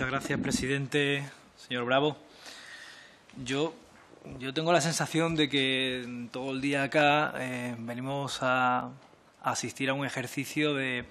Muchas gracias, presidente. Señor Bravo, yo, yo tengo la sensación de que todo el día acá eh, venimos a, asistir a un ejercicio de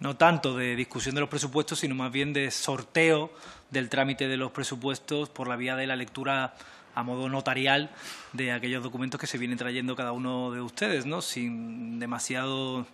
no tanto de discusión de los presupuestos, sino más bien de sorteo del trámite de los presupuestos por la vía de la lectura a modo notarial de aquellos documentos que se vienen trayendo cada uno de ustedes, ¿no? sin demasiado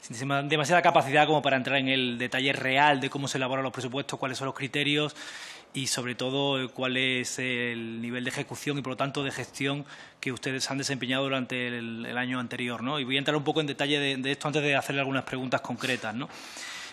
sin demasiada capacidad como para entrar en el detalle real de cómo se elaboran los presupuestos, cuáles son los criterios y sobre todo cuál es el nivel de ejecución y por lo tanto de gestión que ustedes han desempeñado durante el, año anterior. ¿no? Y voy a entrar un poco en detalle de, de, esto antes de hacerle algunas preguntas concretas. ¿no?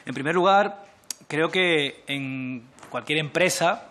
En primer lugar, creo que en cualquier empresa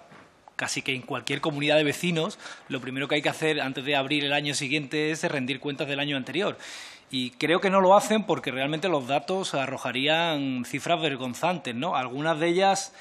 casi que en cualquier comunidad de vecinos, lo primero que hay que hacer antes de abrir el año siguiente es rendir cuentas del año anterior. Y creo que no lo hacen porque realmente los datos arrojarían cifras vergonzantes, ¿no? Algunas de ellas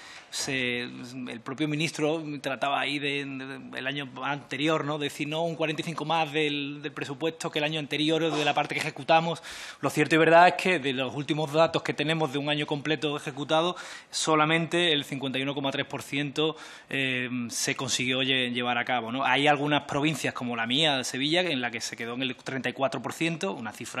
el propio ministro trataba ahí del año anterior, ¿no? De decir, no, un 45 más del, presupuesto que el año anterior de la parte que ejecutamos. Lo cierto y verdad es que de los últimos datos que tenemos de un año completo ejecutado, solamente el 51,3% eh, se consiguió llevar a cabo, ¿no? Hay algunas provincias como la mía, Sevilla, en la que se quedó en el 34%, una cifra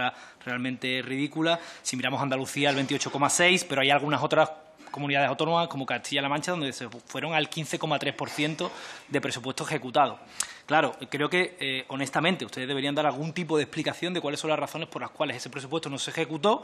realmente ridícula. Si miramos Andalucía, el 28,6%, pero hay algunas otras comunidades autónomas como Castilla-La Mancha, donde se fueron al 15,3% de presupuesto ejecutado. Claro, creo que, eh, honestamente, ustedes deberían dar algún tipo de explicación de cuáles son las razones por las cuales ese presupuesto no se ejecutó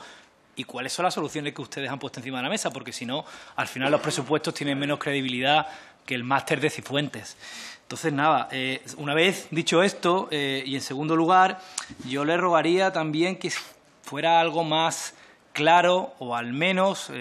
y cuáles son las soluciones que ustedes han puesto encima de la mesa, porque si no, al final los presupuestos tienen menos credibilidad que el máster de Cifuentes. Entonces, nada, eh, una vez dicho esto, eh, y en segundo lugar, yo le rogaría también que fuera algo más claro o al menos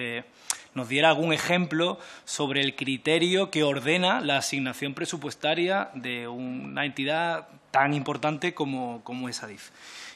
nos diera algún ejemplo sobre el criterio que ordena la asignación presupuestaria de una entidad tan importante como, como es ADIF.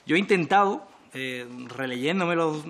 Yo he intentado, eh, releyéndome los,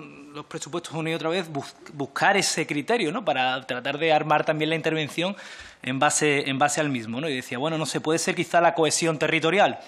presupuestos una y otra vez, buscar ese criterio ¿no? para tratar de armar también la intervención en base, en base al mismo. ¿no? Y decía, bueno, no sé, puede ser quizá la cohesión territorial,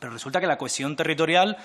pero resulta que la cohesión territorial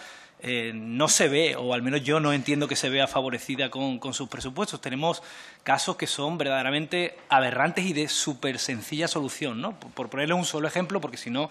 eh, no se ve, o al menos yo no entiendo que se vea favorecida con, sus presupuestos. Tenemos casos que son verdaderamente aberrantes y de súper sencilla solución, ¿no? Por, ponerle un solo ejemplo, porque si no,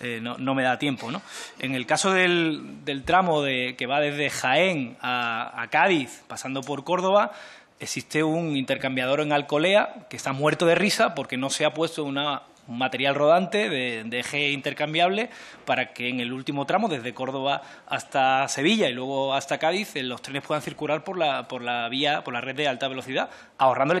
eh, no, me da tiempo. ¿no? En el caso del, tramo de, que va desde Jaén a, Cádiz, pasando por Córdoba, existe un intercambiador en Alcolea que está muerto de risa porque no se ha puesto una un material rodante de, eje intercambiable para que en el último tramo, desde Córdoba hasta Sevilla y luego hasta Cádiz, eh, los trenes puedan circular por la, por la vía, por la red de alta velocidad, ahorrándole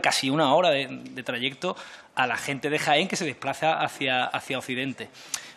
casi una hora de, trayecto a la gente de Jaén que se desplaza hacia, hacia Occidente.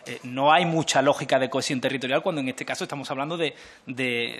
Eh, no hay mucha lógica de cohesión territorial cuando en este caso estamos hablando de,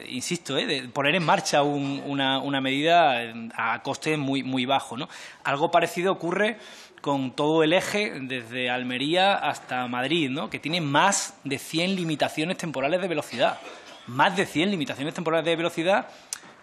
insisto, eh, de poner en marcha una, una, medida a coste muy, muy bajo. ¿no? Algo parecido ocurre con todo el eje desde Almería hasta Madrid, ¿no? que tiene más de 100 limitaciones temporales de velocidad. Más de 100 limitaciones temporales de velocidad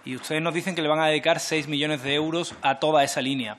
y ustedes nos dicen que le van a dedicar 6 millones de euros a toda esa línea.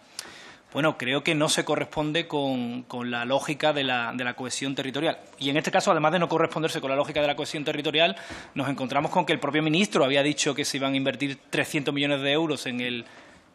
Bueno, creo que no se corresponde con, la lógica de la, de la, cohesión territorial. Y en este caso, además de no corresponderse con la lógica de la cohesión territorial, nos encontramos con que el propio ministro había dicho que se iban a invertir 300 millones de euros en el,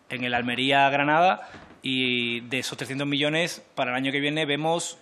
en el Almería-Granada y de esos 300 millones para el año que viene vemos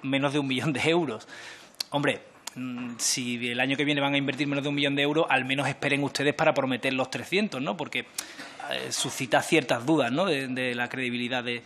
menos de un millón de euros. Hombre, si el año que viene van a invertir menos de un millón de euros, al menos esperen ustedes para prometer los 300, ¿no? Porque eh, suscita ciertas dudas, ¿no? de la credibilidad de,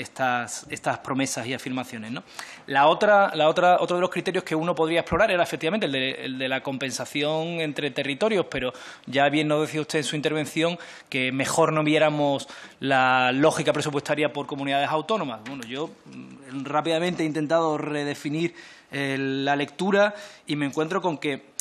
estas promesas y afirmaciones. ¿no? La otra, la otra, otro de los criterios que uno podría explorar era efectivamente el de, el de, la compensación entre territorios, pero ya bien nos decía usted en su intervención que mejor no viéramos la lógica presupuestaria por comunidades autónomas. Bueno, yo mm, rápidamente he intentado redefinir eh, la lectura y me encuentro con que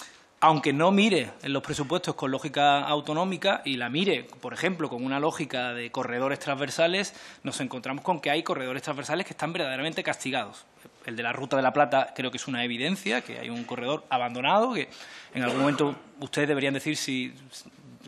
aunque no mire en los presupuestos con lógica autonómica y la mire, por ejemplo, con una lógica de corredores transversales, nos encontramos con que hay corredores transversales que están verdaderamente castigados. El de la Ruta de la Plata creo que es una evidencia, que hay un corredor abandonado, que en algún momento ustedes deberían decir si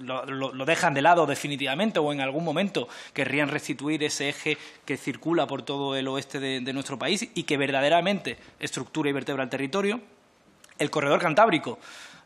lo, dejan de lado definitivamente o en algún momento querrían restituir ese eje que circula por todo el oeste de, nuestro país y que verdaderamente estructura y vertebra el territorio. El corredor cantábrico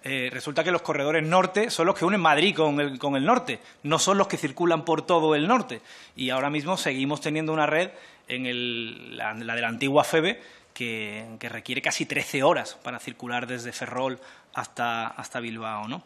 eh, resulta que los corredores norte son los que unen Madrid con el, con el norte, no son los que circulan por todo el norte. Y ahora mismo seguimos teniendo una red en la, de la antigua FEBE que, requiere casi 13 horas para circular desde Ferrol hasta, hasta Bilbao. ¿no?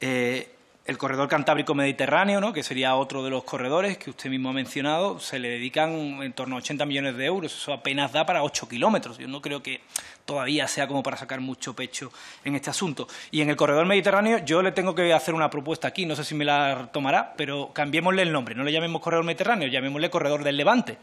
Eh, el corredor cantábrico mediterráneo, ¿no? que sería otro de los corredores que usted mismo ha mencionado, se le dedican en torno a 80 millones de euros. Eso apenas da para 8 kilómetros. Yo no creo que todavía sea como para sacar mucho pecho en este asunto. Y en el corredor mediterráneo yo le tengo que hacer una propuesta aquí, no sé si me la tomará, pero cambiémosle el nombre. No le llamemos corredor mediterráneo, llamémosle corredor del Levante.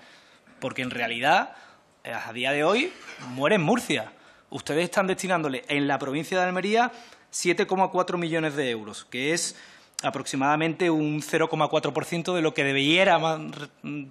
Porque en realidad, eh, a día de hoy, muere en Murcia. Ustedes están destinándole en la provincia de Almería 7,4 millones de euros, que es aproximadamente un 0,4% de lo que debiera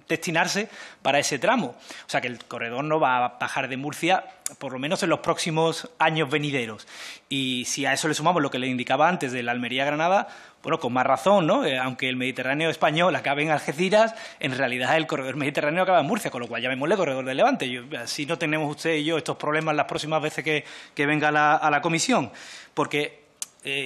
destinarse para ese tramo. O sea que el corredor no va a bajar de Murcia por lo menos en los próximos años venideros. Y si a eso le sumamos lo que le indicaba antes de la Almería-Granada, bueno, con más razón, ¿no? Eh, aunque el Mediterráneo español acabe en Algeciras, en realidad el corredor mediterráneo acaba en Murcia, con lo cual llamémosle corredor del Levante. Si no tenemos usted y yo estos problemas las próximas veces que, venga a la comisión. Porque eh,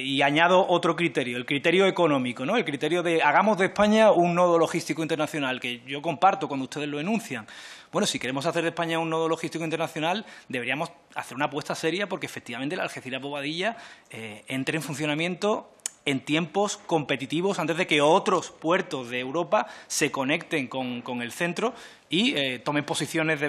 y añado otro criterio, el criterio económico, ¿no? el criterio de hagamos de España un nodo logístico internacional, que yo comparto cuando ustedes lo enuncian. Bueno, si queremos hacer de España un nodo logístico internacional, deberíamos hacer una apuesta seria porque efectivamente la Algeciras-Bobadilla eh, entre en funcionamiento en tiempos competitivos antes de que otros puertos de Europa se conecten con, el centro y eh, tomen posiciones de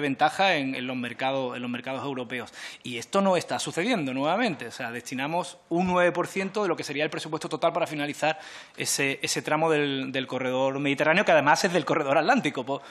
ventaja en, los mercados, en los mercados europeos. Y esto no está sucediendo nuevamente. O sea, destinamos un 9% de lo que sería el presupuesto total para finalizar ese, tramo del, corredor mediterráneo, que además es del corredor atlántico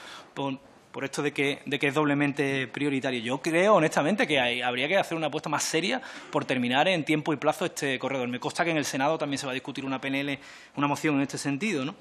esto de que, es doblemente prioritario. Yo creo, honestamente, que habría que hacer una apuesta más seria por terminar en tiempo y plazo este corredor. Me consta que en el Senado también se va a discutir una PNL, una moción en este sentido. ¿no?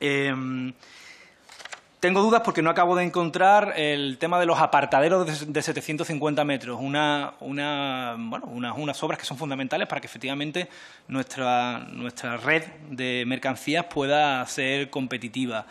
Eh, tengo dudas porque no acabo de encontrar el tema de los apartaderos de 750 metros, una, bueno, unas, obras que son fundamentales para que efectivamente nuestra, red de mercancías pueda ser competitiva.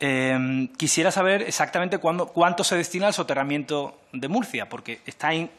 Eh, quisiera saber exactamente cuánto se destina al soterramiento de Murcia, porque está en,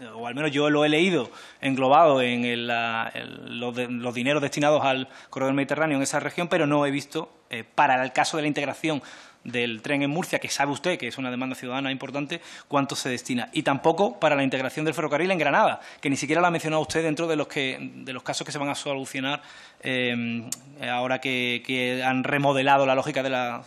eh, o al menos yo lo he leído englobado en los, dineros destinados al corredor mediterráneo en esa región, pero no he visto, eh, para el caso de la integración del tren en Murcia, que sabe usted que es una demanda ciudadana importante, cuánto se destina. Y tampoco para la integración del ferrocarril en Granada, que ni siquiera la ha mencionado usted dentro de los, que, de los casos que se van a solucionar eh, ahora que, han remodelado la lógica de las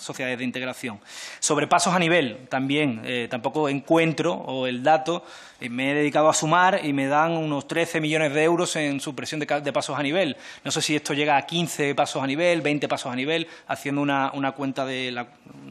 sociedades de integración. Sobre pasos a nivel, también eh, tampoco encuentro o el dato, eh, me he dedicado a sumar y me dan unos 13 millones de euros en supresión de, de, pasos a nivel. No sé si esto llega a 15 pasos a nivel, 20 pasos a nivel, haciendo una, una cuenta de la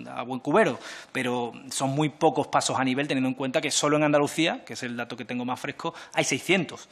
a buen cubero, pero son muy pocos pasos a nivel, teniendo en cuenta que solo en Andalucía, que es el dato que tengo más fresco, hay 600.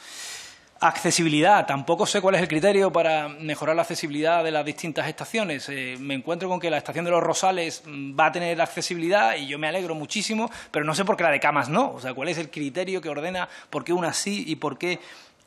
Accesibilidad. Tampoco sé cuál es el criterio para mejorar la accesibilidad de las distintas estaciones. Eh, me encuentro con que la estación de los Rosales mm, va a tener accesibilidad y yo me alegro muchísimo, pero no sé por qué la de Camas no. O sea, cuál es el criterio que ordena por qué una sí y por qué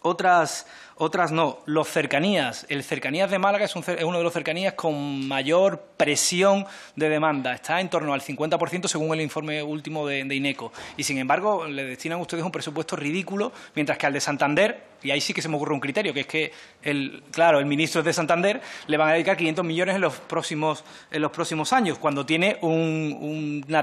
otras, otras no. Los cercanías. El cercanías de Málaga es, uno de los cercanías con mayor presión de demanda. Está en torno al 50% según el informe último de, INECO. Y sin embargo, le destinan ustedes un presupuesto ridículo, mientras que al de Santander, y ahí sí que se me ocurre un criterio, que es que, el, claro, el ministro de Santander le van a dedicar 500 millones en los próximos, en los próximos años, cuando tiene una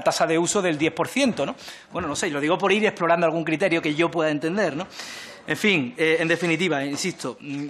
tasa de uso del 10%. ¿no? Bueno, no sé, lo digo por ir explorando algún criterio que yo pueda entender. ¿no? En fin, eh, en definitiva, insisto, mm,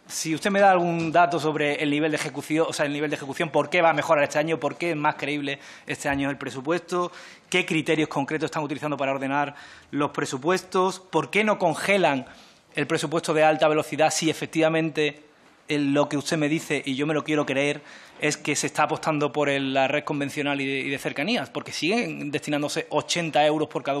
si usted me da algún dato sobre el nivel de ejecución, o sea, el nivel de ejecución, por qué va a mejorar este año, por qué es más creíble este año el presupuesto, qué criterios concretos están utilizando para ordenar los presupuestos, por qué no congelan el presupuesto de alta velocidad si efectivamente lo que usted me dice, y yo me lo quiero creer, es que se está apostando por la red convencional y de, y de cercanías, porque siguen destinándose 80 euros por cada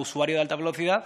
usuario de alta velocidad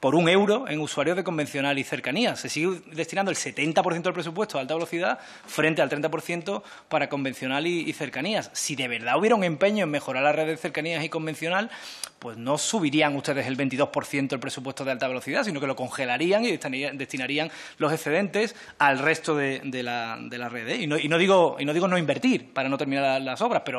por un euro en usuarios de convencional y cercanías. Se sigue destinando el 70% del presupuesto a alta velocidad frente al 30% para convencional y, cercanías. Si de verdad hubiera un empeño en mejorar la red de cercanías y convencional, pues no subirían ustedes el 22% del presupuesto de alta velocidad, sino que lo congelarían y destinarían los excedentes al resto de, la, red. ¿eh? Y, no, digo, y no digo no invertir para no terminar las obras, pero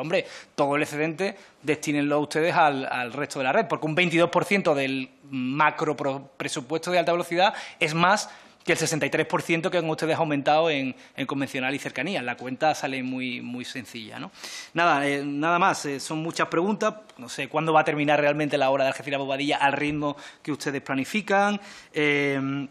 hombre, todo el excedente destínenlo ustedes al, al resto de la red, porque un 22% del macro presupuesto de alta velocidad es más que el 63% que han ustedes aumentado en, convencional y cercanía. La cuenta sale muy, muy sencilla. ¿no? Nada, eh, nada más, eh, son muchas preguntas. No sé cuándo va a terminar realmente la obra de Algeciras Bobadilla al ritmo que ustedes planifican. Eh,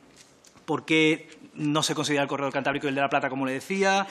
¿Por qué no se considera el corredor cantábrico y el de la Plata, como le decía?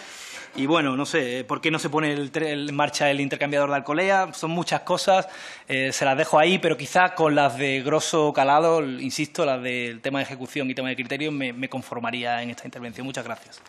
Y bueno, no sé, ¿por qué no se pone en marcha el intercambiador de Alcolea? Son muchas cosas, eh, se las dejo ahí, pero quizás con las de grosso calado, insisto, las del tema de ejecución y tema de criterios, me conformaría en esta intervención. Muchas gracias.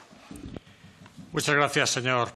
Muchas gracias, señor.